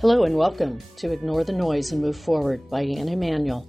Hello and welcome to Ignore the Noise and Move Forward by Anne Emanuel.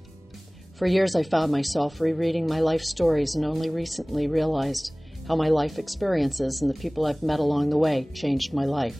For years, I found myself rereading my life stories and only recently realized how my life experiences and the people I've met along the way changed my life.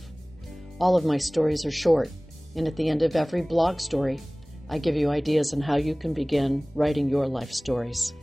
All of my stories are short, and at the end of every blog story, I give you ideas on how you can begin writing your life stories.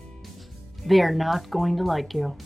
They are not going to like you.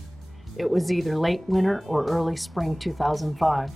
It was either late winter or early spring 2005.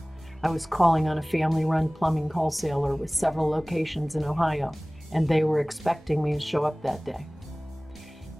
I was calling on a family run plumbing wholesaler with several locations in Ohio, and they were expecting me to show up that day.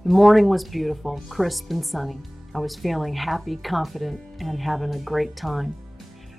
The morning was beautiful, crisp, and sunny. I was feeling happy, confident, and having a great time.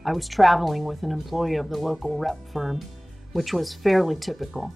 I was traveling with an employee of the local rep firm, which was fairly typical.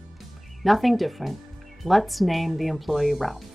Nothing different. Let's name the employee Ralph.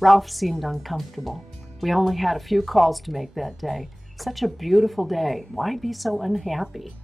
Ralph seemed uncomfortable. We only had a few calls to make that day. Such a beautiful day. Why be so unhappy?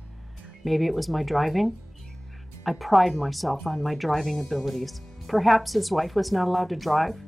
Maybe it was my driving? I pride myself on my driving abilities. Perhaps his wife was not allowed to drive?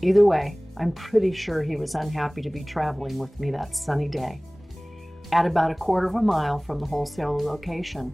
Either way, I'm pretty sure he was unhappy to be traveling with me that sunny day. At about a quarter of a mile from the wholesaler location,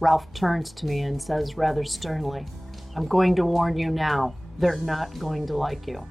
Ralph turns to me and says rather sternly, I'm going to warn you now, they're not going to like you.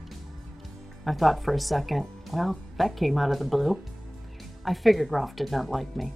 I thought for a second, well, that came out of the blue. I figured Ralph did not like me.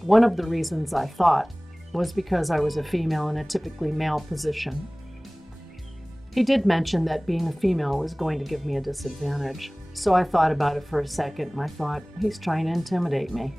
One of the reasons I thought was because I was a female in a typically male position. He did mention that being a female was going to give me a disadvantage, so I thought about it for a second and I thought, he's trying to intimidate me.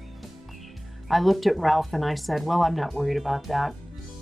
I looked at Ralph and I said, Well, I'm not worried about that.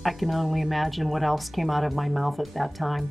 I can only imagine what else came out of my mouth at that time.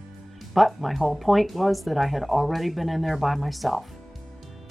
But my whole point was that I had already been in there by myself.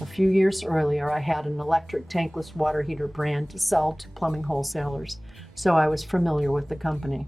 A few years earlier, I had an electric tankless water heater brand to sell to plumbing wholesalers, so I was familiar with the company.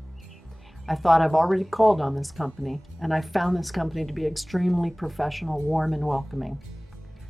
I thought I've already called on this company, and I found this company to be extremely professional, warm, and welcoming.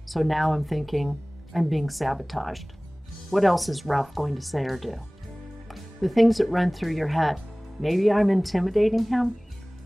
So now I'm thinking, I'm being sabotaged. What else is Ralph going to say or do? The things that run through your head. Maybe I'm intimidating him?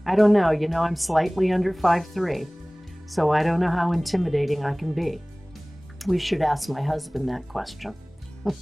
I don't know. You know, I'm slightly under 5'3, so I don't know how intimidating I can be. We should ask my husband that question.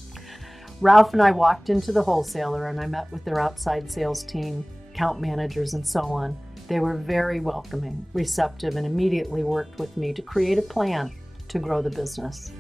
Ralph and I walked into the wholesaler and I met with their outside sales team, account managers, and so on. They were very welcoming, receptive, and immediately worked with me to create a plan to grow the business.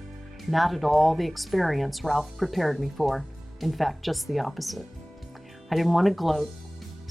Not at all the experience Ralph prepared me for. In fact, just the opposite. I didn't want to gloat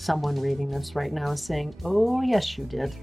Someone reading this right now is saying, Oh, yes, you did.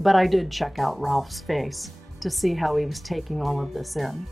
But I did check out Ralph's face to see how he was taking all of this in.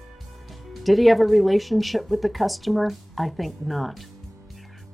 Did he have a relationship with the customer? I think not.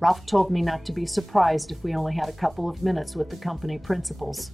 Ralph told me not to be surprised if we only had a couple of minutes with the company principals.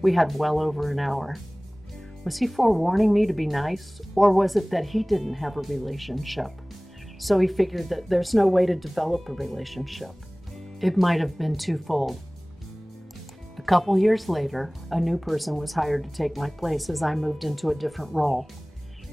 We had well over an hour. Was he forewarning me to be nice, or was it that he didn't have a relationship? So he figured that there's no way to develop a relationship. It might have been twofold. Couple years later, a new person was hired to take my place as I moved into a different role.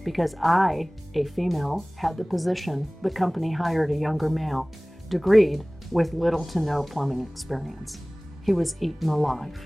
Because I, a female, had the position, the company hired a younger male, degreed, with little to no plumbing experience. He was eaten alive.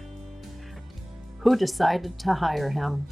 Who decided to hire him?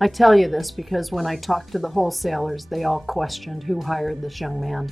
I tell you this because when I talked to the wholesalers, they all questioned who hired this young man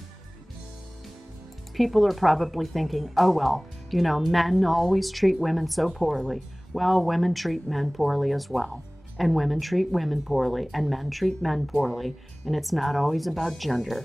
people are probably thinking, oh, well, you know, men always treat women so poorly. Well, women treat men poorly as well. And women treat women poorly, and men treat men poorly, and it's not always about gender.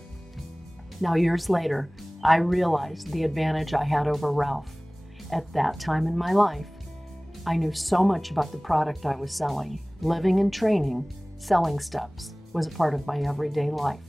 Now, years later, I realized the advantage I had over Ralph. At that time in my life, I knew so much about the product I was selling. Living and training, selling steps, was a part of my everyday life.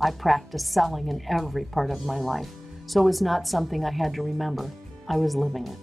I practiced selling in every part of my life so it was not something I had to remember. I was living it.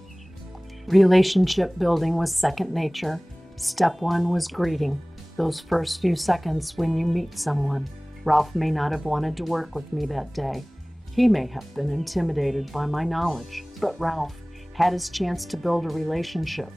Relationship building was second nature. Step one was greeting. Those first few seconds when you meet someone. Ralph may not have wanted to work with me that day. He may have been intimidated by my knowledge, but Ralph had his chance to build a relationship,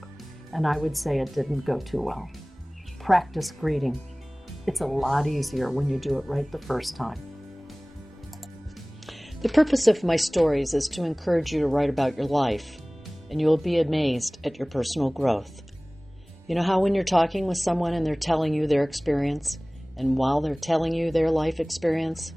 and I would say it didn't go too well. Practice greeting. It's a lot easier when you do it right the first time. The purpose of my stories is to encourage you to write about your life, and you will be amazed at your personal growth. You know how when you're talking with someone and they're telling you their experience, and while they're telling you their life experience,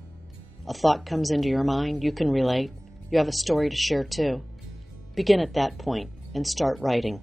a thought comes into your mind, you can relate. you have a story to share too. Begin at that point and start writing.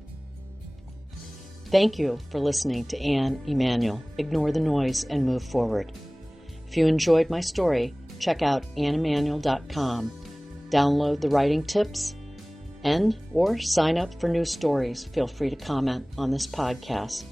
Thank you for listening to Anne Emanuel. Ignore the noise and move forward. If you enjoyed my story, check out anneemanuel.com. Download the writing tips and or sign up for new stories. Feel free to comment on this podcast.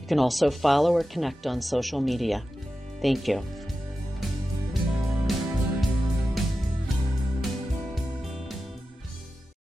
You can also follow or connect on social media. Thank you.